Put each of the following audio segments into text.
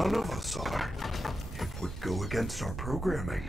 None of us are. It would go against our programming.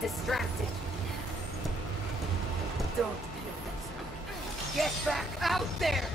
Distracted. Don't do it. Get back out there!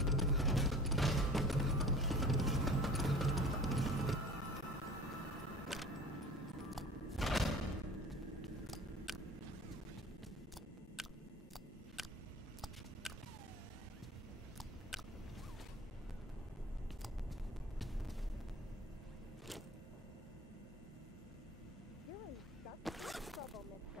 Trouble, mister.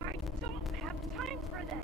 I don't have for this.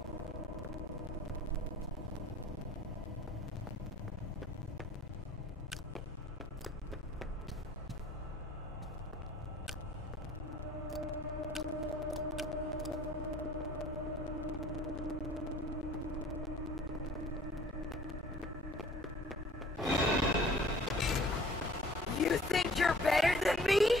You think you're better than me?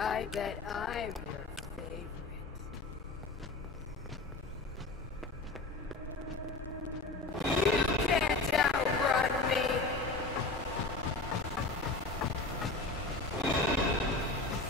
I bet I'm your favorite. Can't outrun me!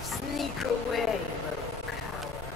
Sneak away, little coward.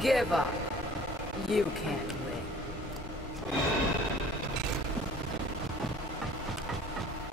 Give up. You can't.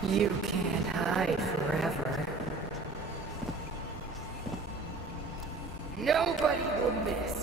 You can't hide forever. Nobody will miss.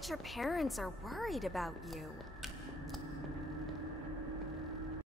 Bet your parents are worried about you.